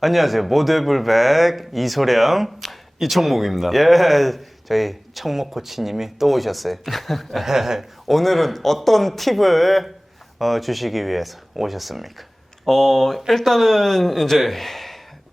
안녕하세요. 모델불백 이소령. 이청목입니다. 예, 저희 청목 코치님이 또 오셨어요. 오늘은 어떤 팁을 어, 주시기 위해서 오셨습니까? 어, 일단은 이제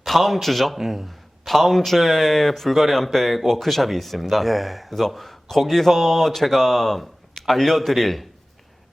다음 주죠. 음. 다음 주에 불가리 안 백 워크샵이 있습니다. 예. 그래서 거기서 제가 알려드릴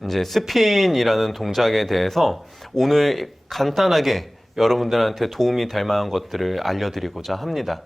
이제 스핀이라는 동작에 대해서 오늘 간단하게 여러분들한테 도움이 될 만한 것들을 알려드리고자 합니다.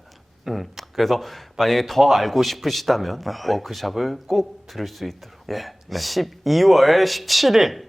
음, 그래서 만약에 더 알고 싶으시다면 워크샵을 꼭 들을 수 있도록. 예. 네. 12월 17일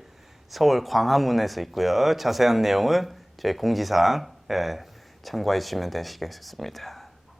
서울 광화문에서 있고요. 자세한 내용은 저희 공지사항 예, 참고해 주시면 되시겠습니다.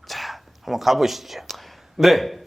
자, 한번 가보시죠. 네.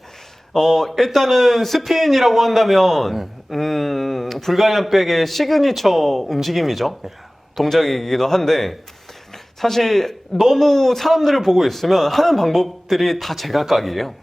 어, 일단은 스핀이라고 한다면, 음, 불가리안 백의 시그니처 움직임이죠. 동작이기도 한데, 사실 너무 사람들을 보고 있으면 하는 방법들이 다 제각각이에요.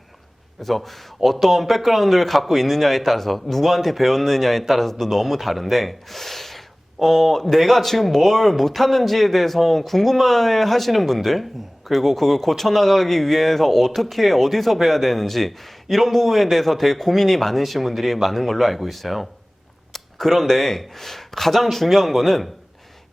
그래서 어떤 백그라운드를 갖고 있느냐에 따라서, 누구한테 배웠느냐에 따라서도 너무 다른데, 어, 내가 지금 뭘 못하는지에 대해서 궁금해 하시는 분들, 그리고 그걸 고쳐나가기 위해서 어떻게, 어디서 배워야 되는지, 이런 부분에 대해서 되게 고민이 많으신 분들이 많은 걸로 알고 있어요. 그런데 가장 중요한 거는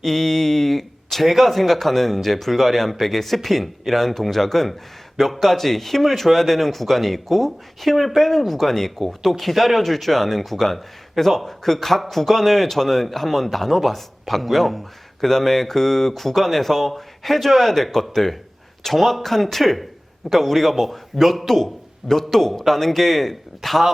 이 제가 생각하는 이제 불가리안 백의 스핀이라는 동작은 몇 가지 힘을 줘야 되는 구간이 있고 힘을 빼는 구간이 있고 또 기다려 줄 줄 아는 구간. 그래서 그 각 구간을 저는 한번 나눠 봤고요. 그 다음에 그 구간에서 해줘야 될 것들, 정확한 틀. 그러니까 우리가 뭐 몇 도, 몇 도라는 게 다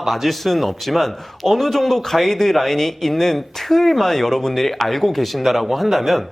맞을 수는 없지만 어느 정도 가이드라인이 있는 틀만 여러분들이 알고 계신다라고 한다면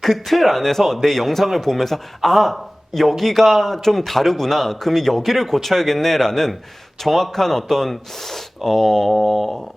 그 틀 안에서 내 영상을 보면서 아 여기가 좀 다르구나 그러면 여기를 고쳐야겠네라는 정확한 어떤 어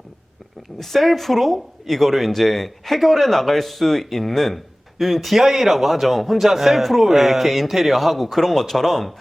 셀프로 이거를 이제 해결해 나갈 수 있는 DI라고 하죠. 혼자 네, 셀프로 네. 이렇게 인테리어 하고 그런 것처럼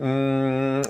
음,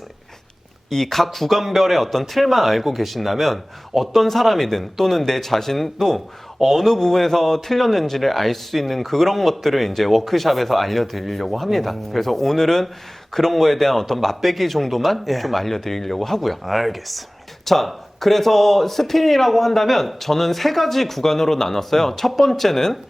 이 각 구간별의 어떤 틀만 알고 계신다면 어떤 사람이든 또는 내 자신도 어느 부분에서 틀렸는지를 알 수 있는 그런 것들을 이제 워크샵에서 알려드리려고 합니다. 그래서 오늘은 그런 거에 대한 어떤 맛배기 정도만 예. 좀 알려드리려고 하고요. 알겠습니다. 자, 그래서 스핀이라고 한다면 저는 세 가지 구간으로 나눴어요. 첫 번째는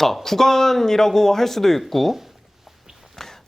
아, 구간이라고 할 수도 있고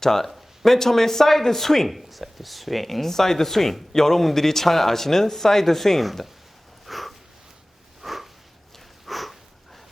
자, 맨 처음에 사이드 스윙. 사이드 스윙. 사이드 스윙. 여러분들이 잘 아시는 사이드 스윙입니다.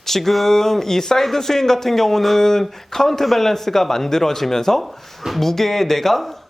지금 이 사이드 스윙 같은 경우는 카운트 밸런스가 만들어지면서 무게에 내가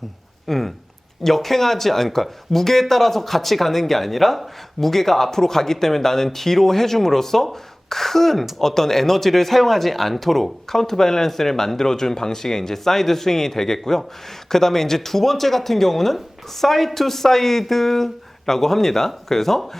음, 역행하지 않, 그러니까 무게에 따라서 같이 가는 게 아니라 무게가 앞으로 가기 때문에 나는 뒤로 해줌으로써 큰 어떤 에너지를 사용하지 않도록 카운트 밸런스를 만들어준 방식의 이제 사이드 스윙이 되겠고요. 그 다음에 이제 두 번째 같은 경우는 사이드 투 사이드라고 합니다. 그래서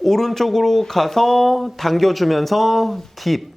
오른쪽으로 가서 당겨주면서 딥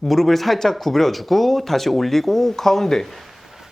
무릎을 살짝 구부려주고 다시 올리고 가운데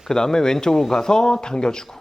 그 다음에 왼쪽으로 가서 당겨주고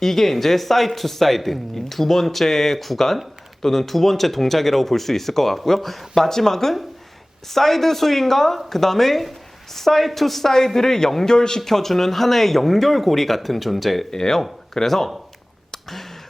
이게 이제 사이드 투 사이드 이두 번째 구간 또는 두 번째 동작이라고 볼 수 있을 것 같고요. 마지막은 사이드 스윙과 그 다음에 사이드 투 사이드를 연결시켜주는 하나의 연결고리 같은 존재예요. 그래서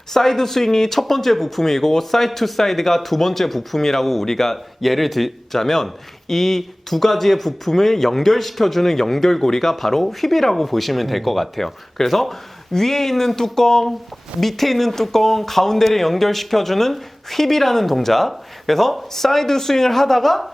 사이드 스윙이 첫 번째 부품이고 사이드 투 사이드가 두 번째 부품이라고 우리가 예를 들자면 이 두 가지의 부품을 연결시켜주는 연결고리가 바로 휩이라고 보시면 될 것 같아요. 그래서 위에 있는 뚜껑, 밑에 있는 뚜껑, 가운데를 연결시켜주는 휩이라는 동작. 그래서 사이드 스윙을 하다가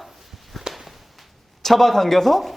잡아당겨서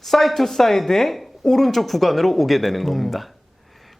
사이드 투 사이드의 오른쪽 구간으로 오게 되는 겁니다.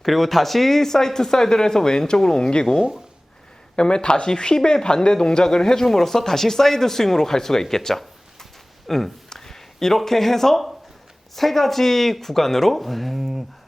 그리고 다시 사이드 투 사이드를 해서 왼쪽으로 옮기고 그다음에 다시 휩의 반대 동작을 해줌으로써 다시 사이드 스윙으로 갈 수가 있겠죠. 음. 이렇게 해서 세 가지 구간으로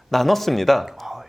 나눴습니다.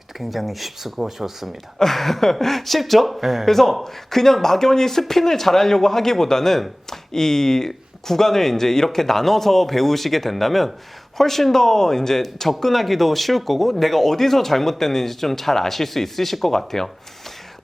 아, 굉장히 쉽고 좋습니다. 쉽죠? 네. 그래서 그냥 막연히 스핀을 잘하려고 하기보다는 이 구간을 이제 이렇게 나눠서 배우시게 된다면 훨씬 더 이제 접근하기도 쉬울 거고 내가 어디서 잘못됐는지 좀 잘 아실 수 있으실 것 같아요.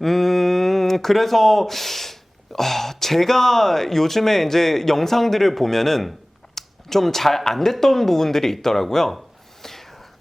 음, 그래서 아, 제가 요즘에 이제 영상들을 보면은 좀 잘 안 됐던 부분들이 있더라고요.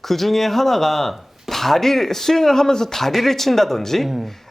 그 중에 하나가 다리를 스윙을 하면서 다리를 친다든지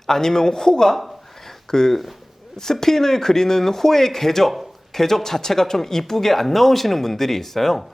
아니면 호가 그 스핀을 그리는 호의 궤적 궤적 자체가 좀 이쁘게 안 나오시는 분들이 있어요.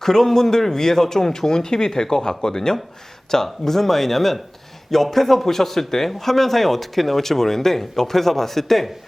그런 분들을 위해서 좀 좋은 팁이 될 것 같거든요. 자 무슨 말이냐면 옆에서 보셨을 때 화면상에 어떻게 나올지 모르는데 옆에서 봤을 때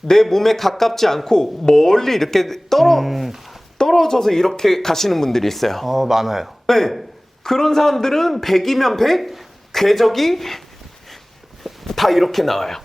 내 몸에 가깝지 않고 멀리 이렇게 떨어 떨어져서 이렇게 가시는 분들이 있어요. 어 많아요. 네. 그런 사람들은 100이면 100, 궤적이 다 이렇게 나와요.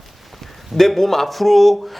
내 몸 앞으로,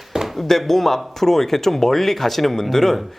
내 몸 앞으로 이렇게 좀 멀리 가시는 분들은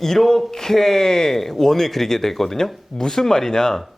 이렇게 원을 그리게 되거든요. 무슨 말이냐.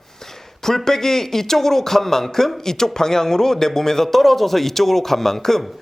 불백이 이쪽으로 간 만큼, 이쪽 방향으로 내 몸에서 떨어져서 이쪽으로 간 만큼,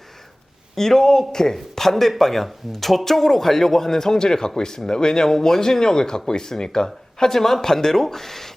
이렇게 반대 방향 저쪽으로 가려고 하는 성질을 갖고 있습니다. 왜냐하면 원심력을 갖고 있으니까. 하지만 반대로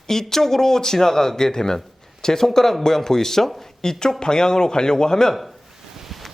이쪽으로 지나가게 되면 제 손가락 모양 보이시죠? 이쪽 방향으로 가려고 하면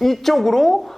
이쪽으로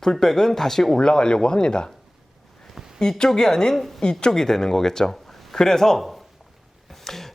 불백은 다시 올라가려고 합니다. 이쪽이 아닌 이쪽이 되는 거겠죠. 그래서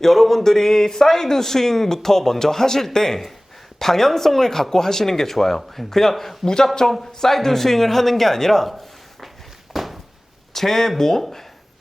여러분들이 사이드 스윙부터 먼저 하실 때 방향성을 갖고 하시는 게 좋아요. 그냥 무작정 사이드 스윙을 하는 게 아니라 제 몸,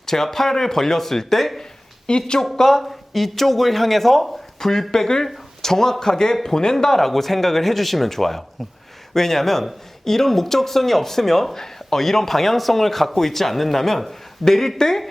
제가 팔을 벌렸을 때 이쪽과 이쪽을 향해서 불백을 정확하게 보낸다라고 생각을 해주시면 좋아요. 왜냐하면 이런 목적성이 없으면 어, 이런 방향성을 갖고 있지 않는다면 내릴 때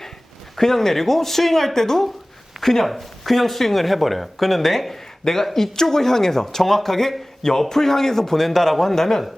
그냥 내리고 스윙할 때도 그냥 그냥 스윙을 해버려요. 그런데 내가 이쪽을 향해서 정확하게 옆을 향해서 보낸다라고 한다면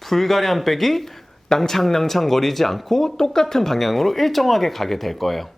불가리안 백이 낭창낭창 거리지 않고 똑같은 방향으로 일정하게 가게 될 거예요.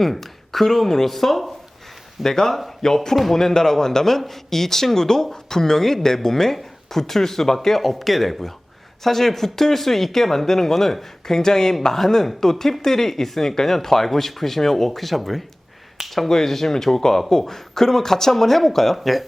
음, 그럼으로써 내가 옆으로 보낸다라고 한다면 이 친구도 분명히 내 몸에 붙을 수밖에 없게 되고요. 사실 붙을 수 있게 만드는 거는 굉장히 많은 또 팁들이 있으니까요. 더 알고 싶으시면 워크숍을 참고해 주시면 좋을 것 같고 그러면 같이 한번 해볼까요? 예.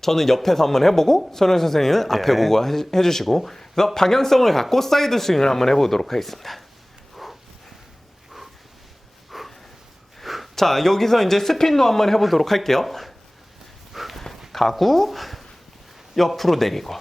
저는 옆에서 한번 해보고 손현 선생님은 앞에 예. 보고 해- 해주시고 그래서 방향성을 갖고 사이드 스윙을 한번 해보도록 하겠습니다. 자 여기서 이제 스핀도 한번 해보도록 할게요. 가고 옆으로 내리고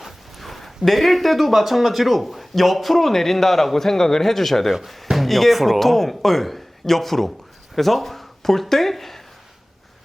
내릴 때도 마찬가지로 옆으로 내린다라고 생각을 해주셔야 돼요. 이게 옆으로? 보통 네, 옆으로 그래서 볼 때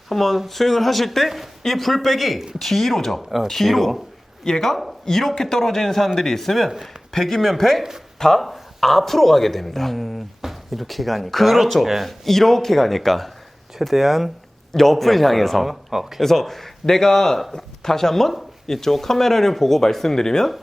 한번 스윙을 하실 때 이 불백이 뒤로죠. 어, 뒤로. 얘가 이렇게 떨어지는 사람들이 있으면 100이면 100, 다 앞으로 가게 됩니다. 음, 이렇게 가니까. 그렇죠. 예. 이렇게 가니까 최대한 옆을 옆으로. 향해서. 오케이. 그래서 내가 다시 한번 이쪽 카메라를 보고 말씀드리면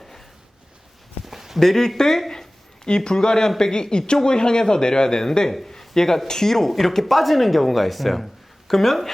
내릴 때 이 불가리안 백이 이쪽을 향해서 내려야 되는데 얘가 뒤로 이렇게 빠지는 경우가 있어요. 음. 그러면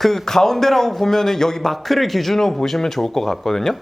그 가운데라고 보면은 여기 마크를 기준으로 보시면 좋을 것 같거든요.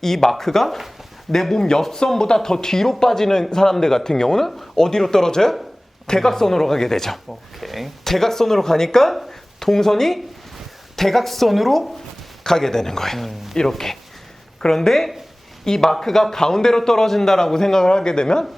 이 마크가 내 몸 옆선보다 더 뒤로 빠지는 사람들 같은 경우는 어디로 떨어져요? 대각선으로 가게 되죠. 오케이. 대각선으로 가니까 동선이 대각선으로 가게 되는 거예요. 이렇게. 그런데 이 마크가 가운데로 떨어진다라고 생각을 하게 되면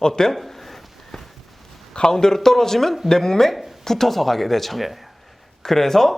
어때요? 가운데로 떨어지면 내 몸에 붙어서 가게 되죠. 예. 그래서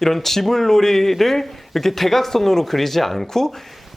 이런 지불놀이를 이렇게 대각선으로 그리지 않고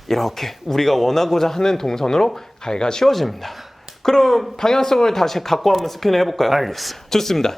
이렇게 우리가 원하고자 하는 동선으로 가기가 쉬워집니다. 그럼 방향성을 다시 갖고 한번 스핀을 해볼까요? 알겠습니다. 좋습니다.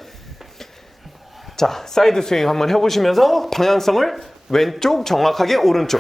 자, 사이드 스윙 한번 해보시면서 방향성을 왼쪽 정확하게 오른쪽.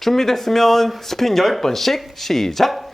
준비됐으면 스핀 10번씩 시작.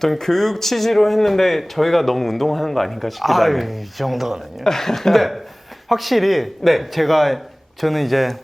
어떤 교육 취지로 했는데 저희가 너무 운동하는 거 아닌가 싶기도 아유, 하네요. 이 정도는요. 근데 확실히 네. 제가 저는 이제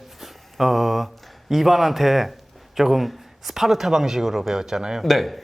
어, 이반한테 조금 스파르타 방식으로 배웠잖아요. 네.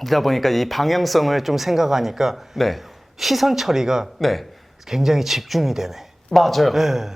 그러다 보니까 이 방향성을 좀 생각하니까 네. 시선 처리가 네. 굉장히 집중이 되네. 맞아요. 예.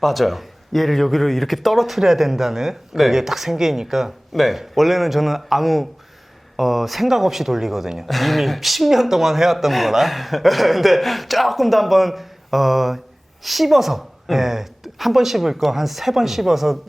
맞아요. 얘를 여기로 이렇게 떨어뜨려야 된다는 네. 그게 딱 생기니까 네. 원래는 저는 아무 어, 생각 없이 돌리거든요. 이미 10년 동안 해왔던 거라. 근데 조금 더 한번 어, 씹어서 예, 한 번 씹을 거 한 세 번 씹어서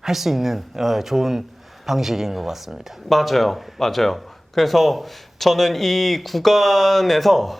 할 수 있는 어, 좋은 방식인 것 같습니다. 맞아요. 맞아요. 그래서 저는 이 구간에서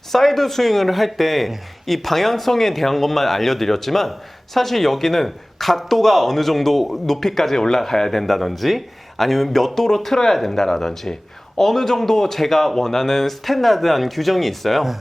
사이드 스윙을 할 때 이 방향성에 대한 것만 알려드렸지만 사실 여기는 각도가 어느 정도 높이까지 올라가야 된다든지 아니면 몇 도로 틀어야 된다라든지 어느 정도 제가 원하는 스탠다드한 규정이 있어요.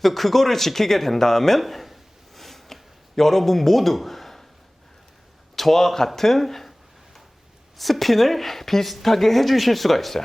그래서 그거를 지키게 된다면 여러분 모두 저와 같은 스핀을 비슷하게 해주실 수가 있어요.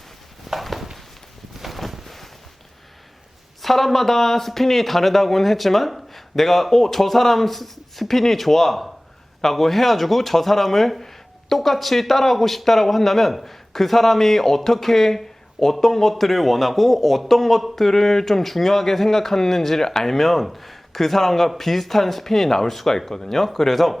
사람마다 스핀이 다르다고는 했지만 내가 어 저 사람 스- 스핀이 좋아 라고 해가지고 저 사람을 똑같이 따라하고 싶다라고 한다면 그 사람이 어떻게 어떤 것들을 원하고 어떤 것들을 좀 중요하게 생각하는지를 알면 그 사람과 비슷한 스핀이 나올 수가 있거든요. 그래서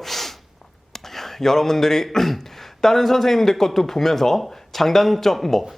여러분들이 다른 선생님들 것도 보면서 장단점 뭐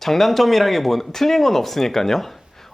장단점이라기보다 틀린 건 없으니까요.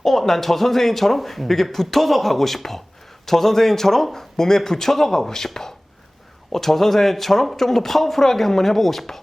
어, 난 저 선생님처럼 이렇게 붙어서 가고 싶어. 저 선생님처럼 몸에 붙여서 가고 싶어. 어, 저 선생님처럼 좀 더 파워풀하게 한번 해보고 싶어.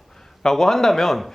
라고 한다면,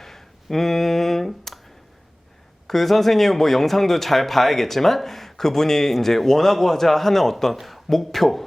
음, 그 선생님 뭐 영상도 잘 봐야겠지만 그분이 이제 원하고 하자 하는 어떤 목표,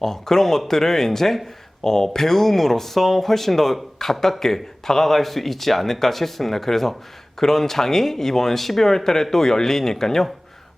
어, 그런 것들을 이제 어, 배움으로써 훨씬 더 가깝게 다가갈 수 있지 않을까 싶습니다. 그래서 그런 장이 이번 12월 달에 또 열리니까요.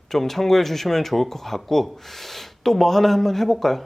좀 참고해 주시면 좋을 것 같고 또 뭐 하나 한번 해볼까요?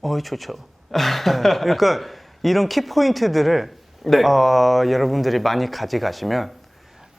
어, 좋죠. 네, 그러니까 이런 키 포인트들을 네. 어, 여러분들이 많이 가져가시면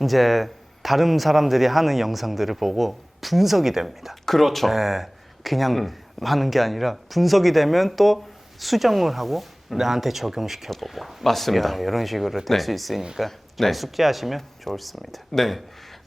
이제 다른 사람들이 하는 영상들을 보고 분석이 됩니다. 그렇죠. 네, 그냥 음. 하는 게 아니라 분석이 되면 또 수정을 하고 나한테 적용시켜보고 맞습니다. 야, 이런 식으로 네. 될수 있으니까 좀 네. 숙지하시면 좋습니다. 네.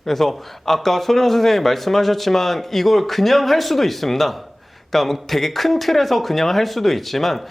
그래서 아까 소령 선생님이 말씀하셨지만 이걸 그냥 할 수도 있습니다. 그러니까 뭐 되게 큰 틀에서 그냥 할 수도 있지만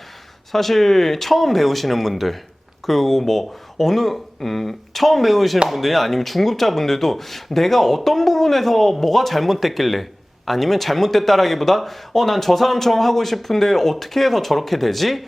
사실 처음 배우시는 분들 그리고 뭐 어느 음, 처음 배우시는 분들이 아니면 중급자 분들도 내가 어떤 부분에서 뭐가 잘못됐길래 아니면 잘못됐다라기보다 어 난 저 사람처럼 하고 싶은데 어떻게 해서 저렇게 되지?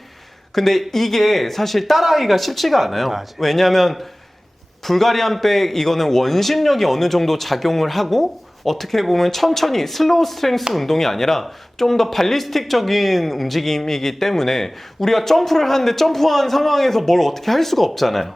근데 이게 사실 따라하기가 쉽지가 않아요. 맞아요. 왜냐하면 불가리안 백 이거는 원심력이 어느 정도 작용을 하고 어떻게 보면 천천히 슬로우 스트렝스 운동이 아니라 좀 더 발리스틱적인 움직임이기 때문에 우리가 점프를 하는데 점프한 상황에서 뭘 어떻게 할 수가 없잖아요.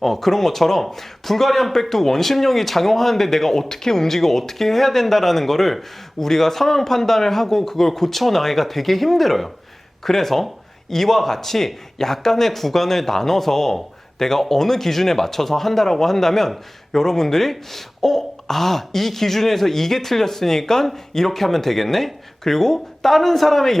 어, 그런 것처럼 불가리안 백도 원심력이 작용하는데 내가 어떻게 움직이고 어떻게 해야 된다라는 거를 우리가 상황 판단을 하고 그걸 고쳐나가기가 되게 힘들어요. 그래서 이와 같이 약간의 구간을 나눠서 내가 어느 기준에 맞춰서 한다라고 한다면 여러분들이 어, 아, 이 기준에서 이게 틀렸으니까 이렇게 하면 되겠네? 그리고 다른 사람의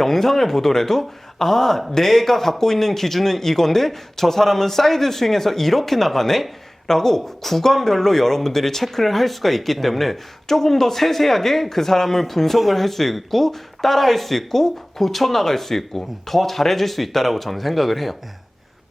영상을 보더라도 아, 내가 갖고 있는 기준은 이건데 저 사람은 사이드 스윙에서 이렇게 나가네? 라고 구간별로 여러분들이 체크를 할 수가 있기 때문에 조금 더 세세하게 그 사람을 분석을 할 수 있고 따라할 수 있고 고쳐 나갈 수 있고 더 잘해질 수 있다라고 저는 생각을 해요.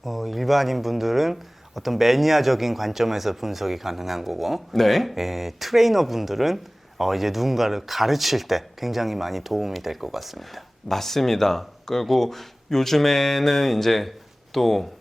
어, 일반인 분들은 어떤 매니아적인 관점에서 분석이 가능한 거고 네. 예, 트레이너 분들은 어, 이제 누군가를 가르칠 때 굉장히 많이 도움이 될 것 같습니다. 맞습니다. 그리고 요즘에는 이제 또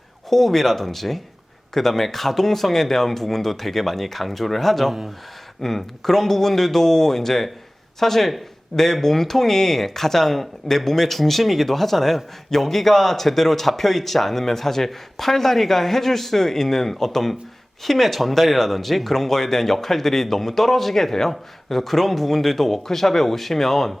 호흡이라든지 그 다음에 가동성에 대한 부분도 되게 많이 강조를 하죠. 음, 그런 부분들도 이제 사실 내 몸통이 가장 내 몸의 중심이기도 하잖아요. 여기가 제대로 잡혀 있지 않으면 사실 팔다리가 해줄 수 있는 어떤 힘의 전달이라든지 그런 거에 대한 역할들이 너무 떨어지게 돼요. 그래서 그런 부분들도 워크샵에 오시면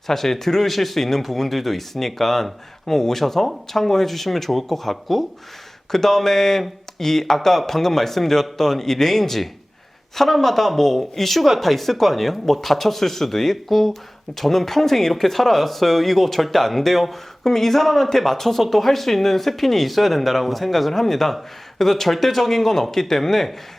사실 들으실 수 있는 부분들도 있으니까 한번 오셔서 참고해 주시면 좋을 것 같고 그 다음에 이 아까 방금 말씀드렸던 이 레인지 사람마다 뭐 이슈가 다 있을 거 아니에요? 뭐 다쳤을 수도 있고 저는 평생 이렇게 살아왔어요. 이거 절대 안 돼요. 그럼 이 사람한테 맞춰서 또 할 수 있는 스핀이 있어야 된다라고 생각을 합니다. 그래서 절대적인 건 없기 때문에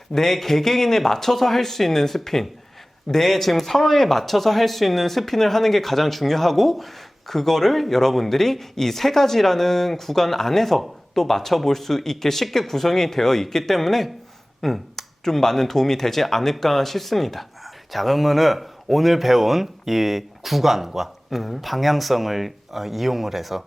내 개개인에 맞춰서 할 수 있는 스핀 내 지금 상황에 맞춰서 할 수 있는 스핀을 하는 게 가장 중요하고 그거를 여러분들이 이 세 가지라는 구간 안에서 또 맞춰볼 수 있게 쉽게 구성이 되어 있기 때문에 음, 좀 많은 도움이 되지 않을까 싶습니다. 자 그러면은 오늘 배운 이 구간과 음. 방향성을 어, 이용을 해서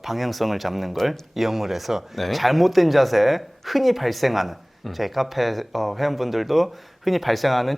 방향성을 잡는 걸 이용을 해서 네. 음. 잘못된 자세 흔히 발생하는 저희 카페 어, 회원분들도 흔히 발생하는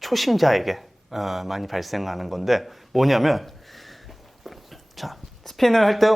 초심자에게 어, 많이 발생하는 건데 뭐냐면 자 스핀을 할 때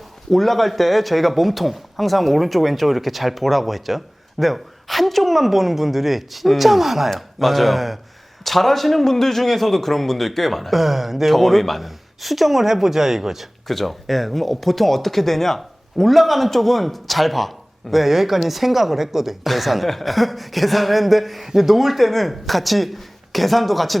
올라갈 때 저희가 몸통 항상 오른쪽 왼쪽 이렇게 잘 보라고 했죠. 근데 한쪽만 보는 분들이 진짜 많아요. 음. 맞아요. 네. 잘하시는 분들 중에서도 그런 분들 꽤 많아요. 네, 근데 경험이 요거를 많은. 수정을 해보자 이거죠. 그죠? 예, 그럼 어, 보통 어떻게 되냐? 올라가는 쪽은 잘 봐. 음. 왜 여기까지 생각을 했거든 계산을 계산을 했는데 이제 놓을 때는 같이 계산도 같이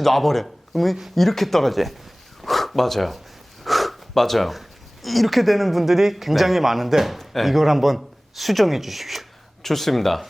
놔버려. 그러면 이렇게 떨어져. 맞아요. 맞아요. 이렇게 되는 분들이 굉장히 많은데 네. 이걸 한번 수정해 주십시오. 좋습니다.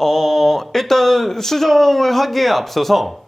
어, 일단 수정을 하기에 앞서서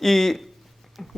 이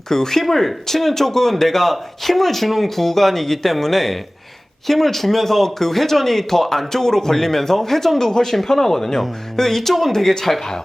그 휩을 치는 쪽은 내가 힘을 주는 구간이기 때문에 힘을 주면서 그 회전이 더 안쪽으로 걸리면서 회전도 훨씬 편하거든요. 그래서 이쪽은 되게 잘 봐요.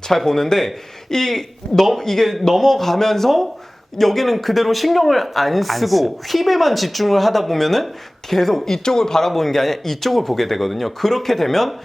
잘 보는데 이 넘, 이게 넘어가면서 여기는 그대로 신경을 안 쓰고 휩에만 집중을 하다 보면은 계속 이쪽을 바라보는 게 아니라 이쪽을 보게 되거든요. 그렇게 되면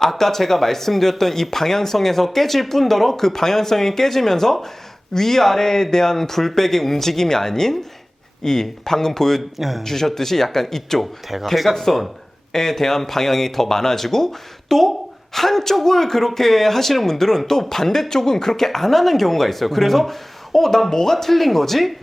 아까 제가 말씀드렸던 이 방향성에서 깨질 뿐더러 그 방향성이 깨지면서 위아래에 대한 불백의 움직임이 아닌 이 방금 보여주셨듯이 약간 이쪽 대각선. 대각선에 대한 방향이 더 많아지고 또 한쪽을 그렇게 하시는 분들은 또 반대쪽은 그렇게 안 하는 경우가 있어요. 그래서 어, 난 뭐가 틀린 거지?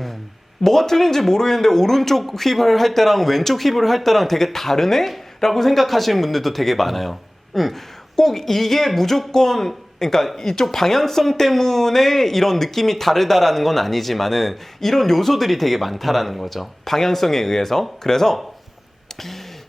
뭐가 틀린지 모르겠는데 오른쪽 휘을 할 때랑 왼쪽 휘을 할 때랑 되게 다르네? 라고 생각하시는 분들도 되게 많아요. 음, 꼭 이게 무조건 그러니까 이쪽 방향성 때문에 이런 느낌이 다르다라는 건 아니지만은 이런 요소들이 되게 많다라는 거죠. 방향성에 의해서. 그래서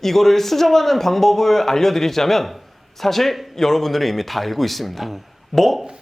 이거를 수정하는 방법을 알려드리자면 사실 여러분들은 이미 다 알고 있습니다. 뭐?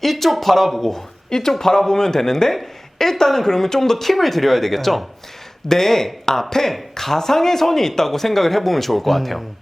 이쪽 바라보고 이쪽 바라보면 되는데 일단은 그러면 좀 더 팁을 드려야 되겠죠. 내 앞에 가상의 선이 있다고 생각을 해보면 좋을 것 같아요.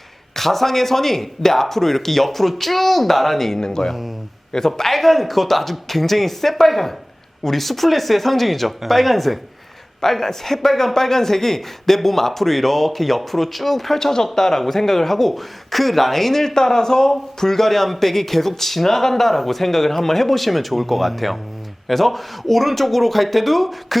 가상의 선이 내 앞으로 이렇게 옆으로 쭉 나란히 있는 거예요. 그래서 빨간 그것도 아주 굉장히 새빨간 우리 수플레스의 상징이죠. 빨간색. 빨간 새빨간 빨간색이 내 몸 앞으로 이렇게 옆으로 쭉 펼쳐졌다라고 생각을 하고 그 라인을 따라서 불가리안 백이 계속 지나간다라고 생각을 한번 해보시면 좋을 것 같아요. 그래서 오른쪽으로 갈 때도 그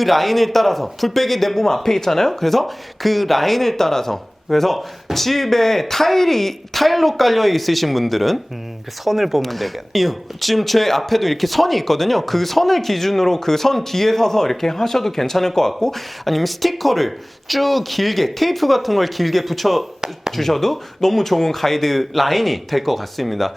라인을 따라서 불백이 내 몸 앞에 있잖아요. 그래서 그 라인을 따라서 그래서 집에 타일이 타일로 깔려 있으신 분들은 음, 그 선을 보면 되겠네. 이 지금 제 앞에도 이렇게 선이 있거든요. 그 선을 기준으로 그 선 뒤에 서서 이렇게 하셔도 괜찮을 것 같고 아니면 스티커를 쭉 길게 테이프 같은 걸 길게 붙여 주셔도 너무 좋은 가이드 라인이 될 것 같습니다.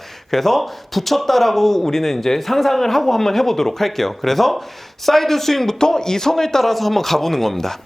그래서 붙였다라고 우리는 이제 상상을 하고 한번 해보도록 할게요. 그래서 사이드 스윙부터 이 선을 따라서 한번 가보는 겁니다.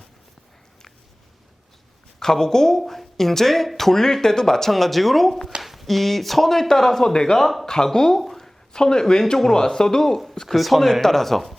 가보고 이제 돌릴 때도 마찬가지로 이 선을 따라서 내가 가고 선을 왼쪽으로 왔어도 그 선을, 선을. 따라서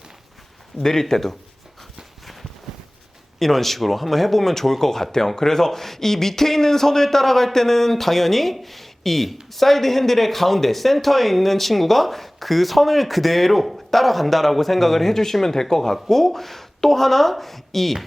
내릴 때도 이런 식으로 한번 해보면 좋을 것 같아요. 그래서 이 밑에 있는 선을 따라갈 때는 당연히 이 사이드 핸들의 가운데 센터에 있는 친구가 그 선을 그대로 따라간다라고 생각을 해주시면 될 것 같고 또 하나 이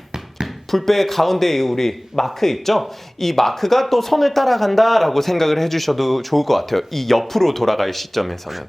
불배 가운데에 우리 마크 있죠? 이 마크가 또 선을 따라간다라고 생각을 해주셔도 좋을 것 같아요. 이 옆으로 돌아갈 시점에서는.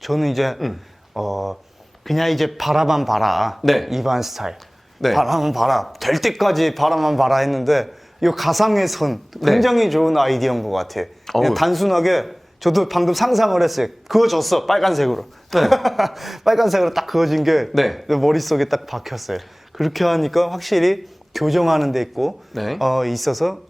저는 이제 음. 어 그냥 이제 바라만 봐라. 네. 이반 스타일. 네. 바라만 봐라. 될 때까지 바라만 봐라 했는데 이 가상의 선 네. 굉장히 좋은 아이디어인 것 같아. 그냥 어우. 단순하게 저도 방금 상상을 했어요. 그어졌어 빨간색으로. 빨간색으로 딱 그어진 게 네. 내 머릿속에 딱 박혔어요. 그렇게 하니까 확실히 교정하는 데 있고 네. 어, 있어서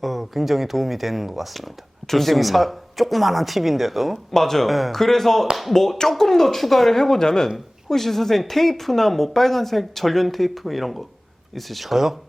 어, 굉장히 도움이 되는 것 같습니다. 굉장히 사- 조그만한 팁인데도 맞아요. 네. 그래서 뭐 조금 더 추가를 해보자면 혹시 선생님 테이프나 뭐 빨간색 전륜 테이프 이런 거 있으실까요? 저요?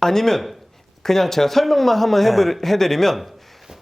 아니면 그냥 제가 설명만 한번 네. 해버- 해드리면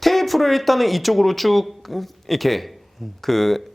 테이프를 일단은 이쪽으로 쭉 이렇게 그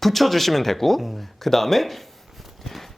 붙여주시면 되고 음. 그 다음에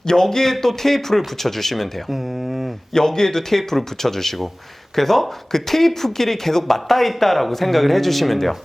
여기에 또 테이프를 붙여주시면 돼요. 음, 여기에도 테이프를 붙여주시고. 그래서 그 테이프끼리 계속 맞닿아 있다라고 생각을 해주시면 돼요.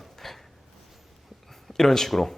이런 식으로.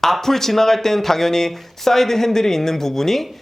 앞을 지나갈 때는 당연히 사이드 핸들이 있는 부분이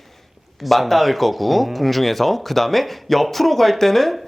맞닿을 거고 공중에서. 그 다음에 옆으로 갈 때는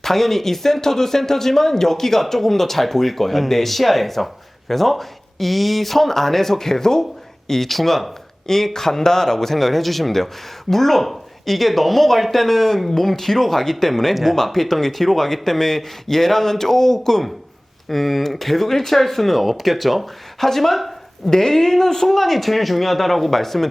당연히 이 센터도 센터지만 여기가 조금 더 잘 보일 거예요. 내 시야에서. 그래서 이 선 안에서 계속 이 중앙 이 간다라고 생각을 해주시면 돼요 물론 이게 넘어갈 때는 몸 뒤로 가기 때문에 몸 앞에 있던 게 뒤로 가기 때문에 얘랑은 조금 음, 계속 일치할 수는 없겠죠. 하지만 내리는 순간이 제일 중요하다라고 말씀을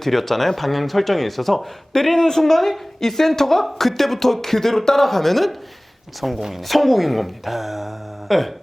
드렸잖아요. 방향 설정에 있어서 내리는 순간에 이 센터가 그때부터 그대로 따라가면은 성공이네. 성공인 겁니다. 아, 네.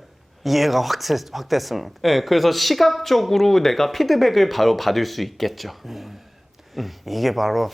이해가 확, 됐- 확 됐습니다. 네, 그래서 시각적으로 내가 피드백을 바로 받을 수 있겠죠. 이게 바로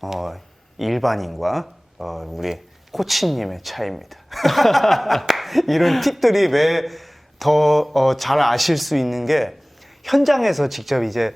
어, 일반인과 어, 우리 코치님의 차이입니다. 이런 팁들이 왜 더잘 아실 수 있는 게 현장에서 직접 이제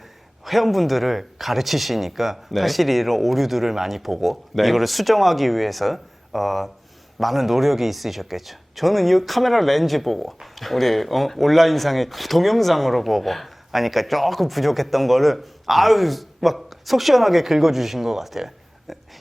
회원분들을 가르치시니까 네. 확실히 이런 오류들을 많이 보고 네. 이거를 수정하기 위해서 어, 많은 노력이 있으셨겠죠. 저는 이 카메라 렌즈 보고 우리 어, 온라인상의 동영상으로 보고 하니까 조금 부족했던 거를 아유 막 속 시원하게 긁어주신 것 같아요.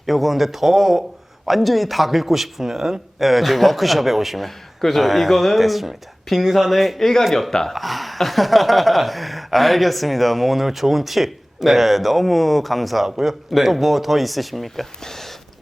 요거 근데 더 완전히 다 긁고 싶으면 예, 저희 워크숍에 오시면 그죠. 아, 이거는 됐습니다. 빙산의 일각이었다. 알겠습니다. 뭐 오늘 좋은 팁 네. 네, 너무 감사하고요. 네. 또 뭐 더 있으십니까?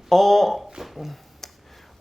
어,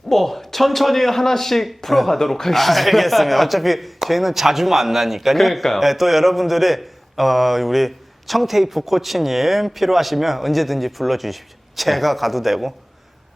뭐 천천히 하나씩 풀어가도록 하겠습니다. 알겠습니다. 어차피 저희는 자주 만나니까요. 그러니까요. 네, 또 여러분들의 어, 우리 청테이프 코치님 필요하시면 언제든지 불러주십시오. 제가 가도 되고.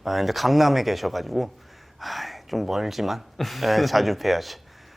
아, 근데 강남에 계셔가지고 아, 좀 멀지만 네, 자주 뵈야지.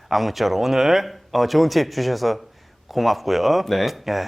아무쪼록 오늘 어, 좋은 팁 주셔서 고맙고요. 네, 예,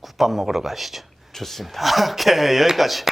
국밥 먹으러 가시죠. 좋습니다. 오케이 여기까지.